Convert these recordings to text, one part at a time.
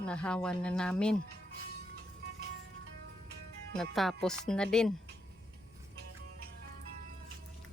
nahawan na namin. Natapos na din.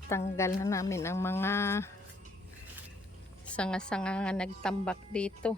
Tanggal na namin ang mga sanga-sanga nga nagtambak dito.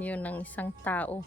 Yun ang isang tao.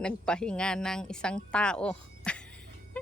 Nagpahinga ng isang tao.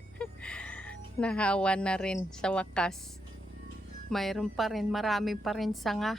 Nahawa na rin sa wakas. Mayroon pa rin marami pa rin sanga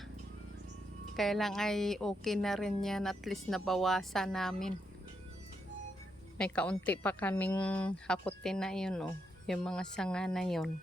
kailang ay okay na rin yan at least nabawasan namin may kaunti pa kaming hakutin na yun oh yung mga sanga na yun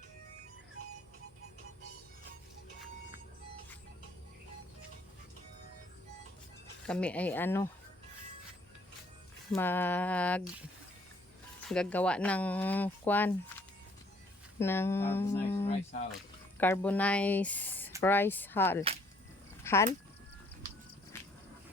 kami ay ano mag gagawa ng kwan ng Carbonized rice hull. carbonized rice hull. Hull?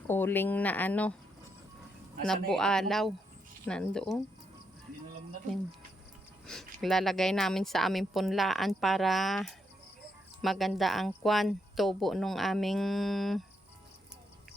Uling na ano, na bualaw. Nandoon. Lalagay namin sa aming punlaan para maganda ang kwan. Tubo nung aming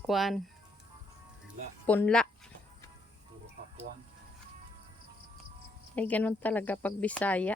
kwan. Punla. Ay, ganun talaga pag Bisaya.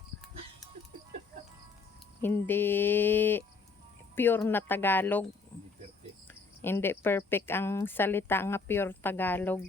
Hindi pure na Tagalog. Hindi perfect. Ang salita nga pure Tagalog.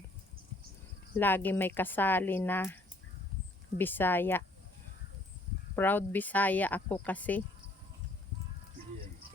Lagi may kasali na Bisaya. Proud Bisaya ako kasi.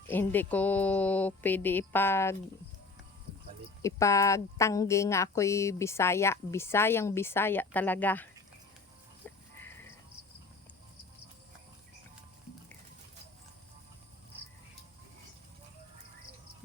Hindi ko pwede ipag ipagtanggi nga ako'y Bisaya. Bisayang Bisaya talaga.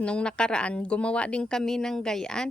Nung nakaraan, gumawa din kami ng gayaan.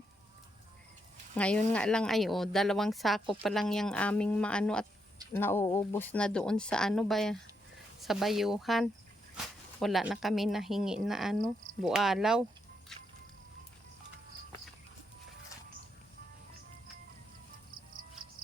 Ngayon nga lang ay oh, dalawang sako pa lang yung aming maano at nauubos na doon sa ano ba sa bayuhan. Wala na kami nahingi na ano, bualaw.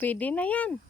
Pwede na yan.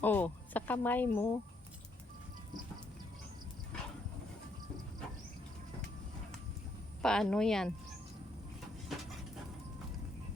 Oh, sa kamay mo. Paano yan?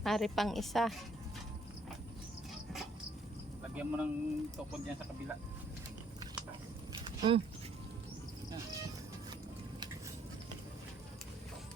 Ari pang isa. Lagyan mo ng tukod yan sa kabila. Mm.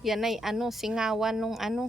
Yan ay ano, singawan nung ano.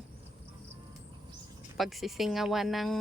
Pagsisingawan ng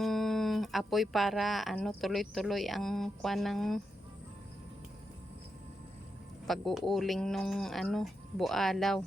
apoy para ano, tuloy-tuloy ang kwan ng pag-uuling nung ano, bualaw.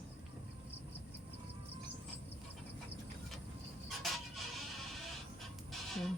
Hmm.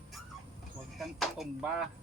Huwag kang patumba.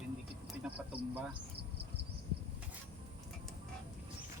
Hindi kita pinapatumba.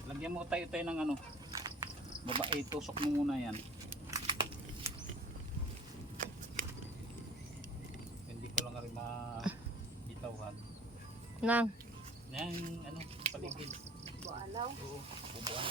Lagyan mo tayo-tayo ng ano. Babae, tusok mo muna yan. Hindi ko lang rin ma-bitawhan. Nang, Yan, ano, paligid. bualaw. Oo, bubuan.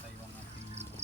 Tayo ang ating logo.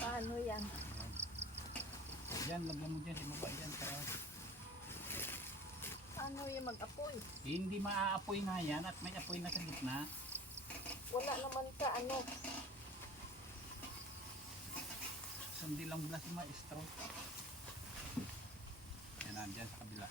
Paano yan? Yan, lagyan mo dyan, ibaba yan para Paano yung mag-apoy? hindi maaapoy nga yan at may apoy na sa gitna. Wala naman ka ano. Sandi lang mula si maestro. Yan nandyan sa kabila.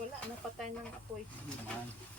Wala, napatay ng apoy. Hindi man.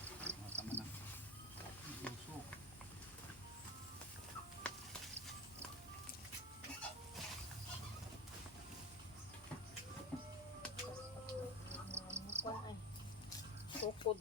likod.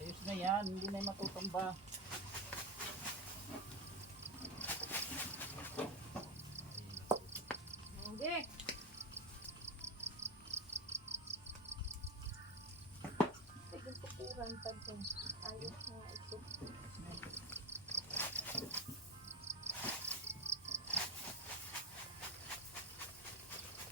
Ayos na yan, hindi na matutumba.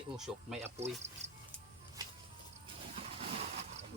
May usok, may apoy.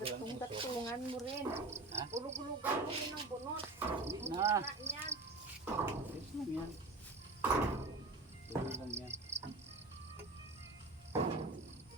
Gatong-gatungan mo rin. Ha? Ulug-ulugan mo rin ang bunot. hindi na. gitna niyan. Ayos lang yan. Tuloy lang yan.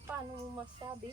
Paano mo masabi?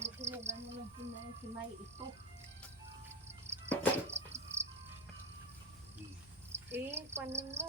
Ulug-ulugan mo yung himay-himay ito. Hmm. Eh, panin mo.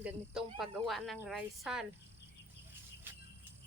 Ganitong paggawa ng raisal.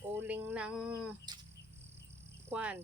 Uling ng kwan.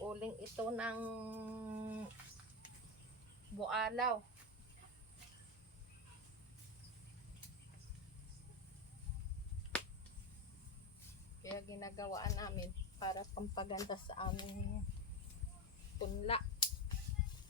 Uling ito ng bualaw. Kaya ginagawaan namin para pampaganda sa aming punla.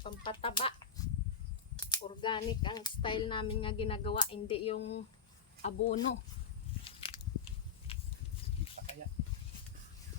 Pampataba organic ang style namin nga ginagawa, hindi yung abono. Kita kaya.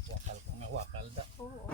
Wakal ko nga wakal da. Oo,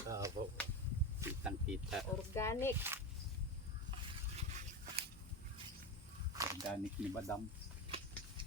Bravo. Kitang kita. organic. Organic ni Badam.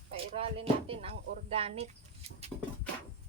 Pairalin natin ang organic.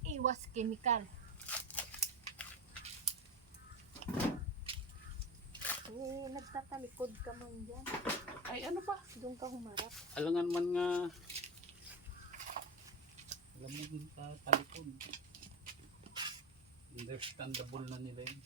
Iwas chemical. Eh, nagtatalikod ka man dyan. Ay ano ba? Doon ka humarap. Alangan man nga. Alam mo yung ta- talikod. Understandable na nila yun.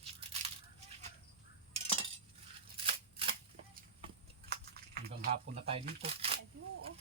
Hanggang hapon na tayo dito. Ayun, oo.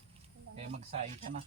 Kaya magsaing ka na.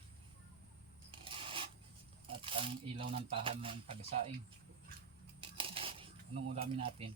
At ang ilaw ng tahan ng tagasaing. Anong ulamin natin?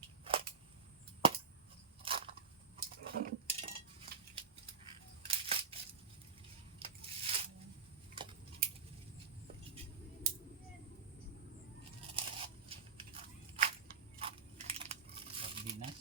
Sardinas.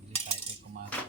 Bili tayo kay Kumari.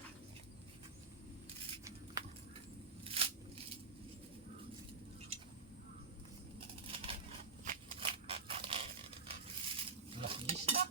Alas 10 na.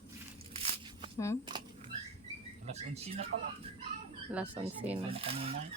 Hmm? Alas 11 na pala. Lason sino. Ano kanina eh.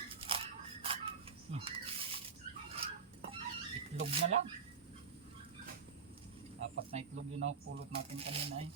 Hmm. Itlog na lang. Apat na itlog yun ang pulot natin kanina eh.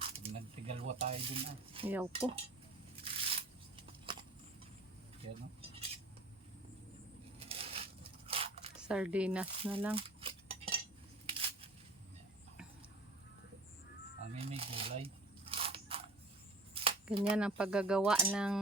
Pag nagtigalwa tayo dun ah. Ayaw po. Yan oh. Sardinas na lang. Amin may gulay. Ganyan ang paggagawa ng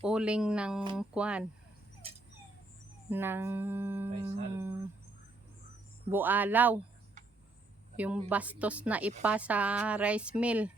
uling ng kwan. Ng bualaw. Yung bastos na ipa sa rice mill.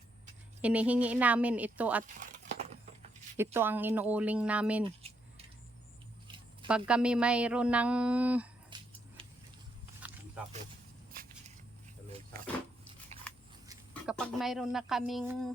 Hinihingi namin ito at ito ang inuuling namin. Pag kami mayroon ng kapag mayroon na kaming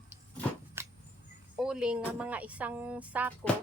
uling ng mga isang sako,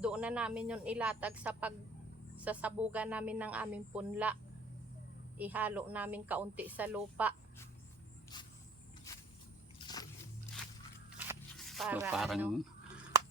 doon na namin yun ilatag sa pag sasabugan namin ng aming punla. Ihalo namin kaunti sa lupa. Para So, parang ano,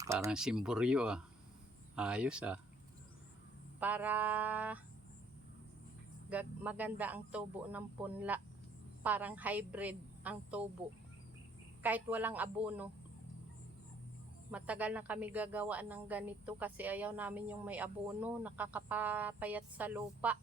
parang simburyo ah. Ayos ah. para maganda ang tubo ng punla. Parang hybrid ang tubo. Kahit walang abono. Matagal na kami gagawa ng ganito kasi ayaw namin yung may abono, nakakapapayat sa lupa.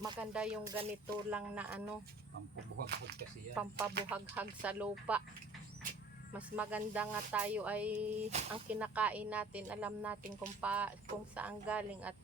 Maganda yung ganito lang na ano, Pampubuhag kasi yan. pampabuhaghag sa lupa. Mas maganda nga tayo ay ang kinakain natin, alam natin kung pa kung saan galing at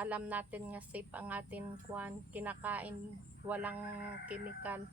alam natin nga safe ang atin kwan kinakain walang chemical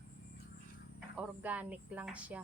organic lang siya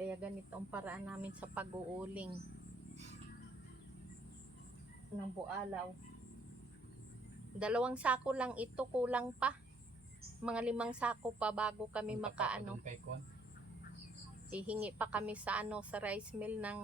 kaya ganito ang paraan namin sa pag-uuling ng bualaw Dalawang sako lang ito, kulang pa. Mga limang sako pa bago kami makaano. Ihingi pa kami sa ano sa rice mill ng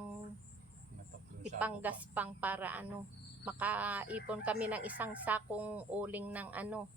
Natatlong ipanggaspang para ano makaipon kami ng isang sakong uling ng ano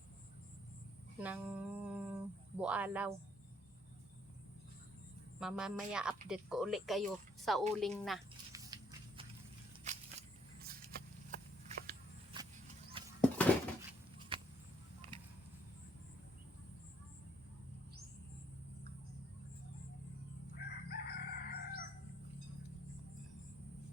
ng bualaw. Mamamaya update ko uli kayo sa uling na.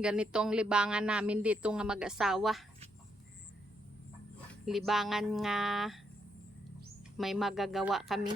Ganito ang libangan namin dito nga mag-asawa. Libangan nga may magagawa kami.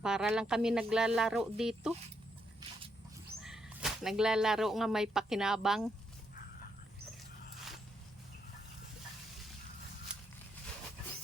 Para lang kami naglalaro dito. Naglalaro nga may pakinabang.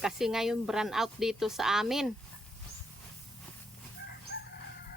Kasi ngayon brand out dito sa amin.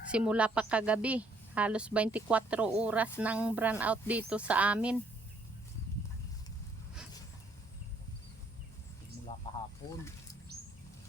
Simula pa kagabi halos 24 oras ng brand out dito sa amin. Mula kahapon.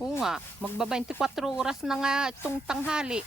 Oo nga, magba 24 oras na nga itong tanghali.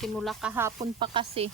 Simula kahapon pa kasi.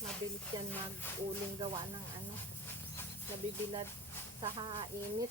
Mabilis yan mag-uling gawa ng ano. Nabibilad sa init.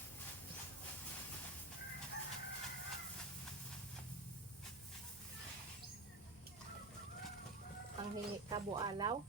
panghingi ka bualaw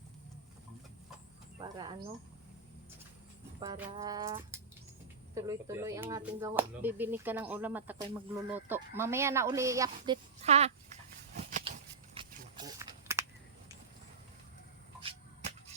para ano? Para tuloy-tuloy ang ating gawa. bibili ka ng ulam at ako'y magluluto. Mamaya na uli i-update ha